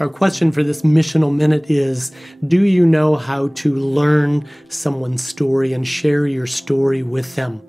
Our question for this missional minute is Do you know how to learn someone's story and share your story with them?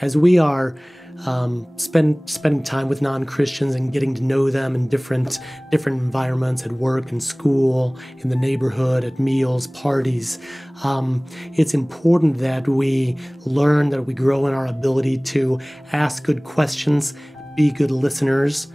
As we are um, spend, spending time with non-Christians and getting to know them in different different environments at work and school, in the neighborhood, at meals, parties. Um, it's important that we learn that we grow in our ability to ask good questions, be good listeners,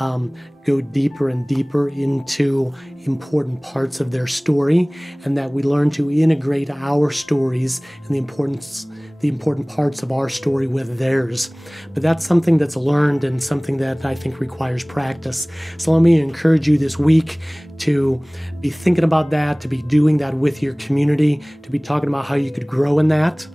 um, go deeper and deeper into important parts of their story, and that we learn to integrate our stories and the importance the important parts of our story with theirs. But that's something that's learned and something that I think requires practice. So let me encourage you this week to be thinking about that, to be doing that with your community, to be talking about how you could grow in that,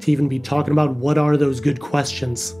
to even be talking about what are those good questions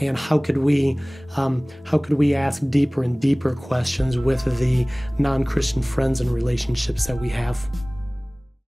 and how could we um, how could we ask deeper and deeper questions with the non-christian friends and relationships that we have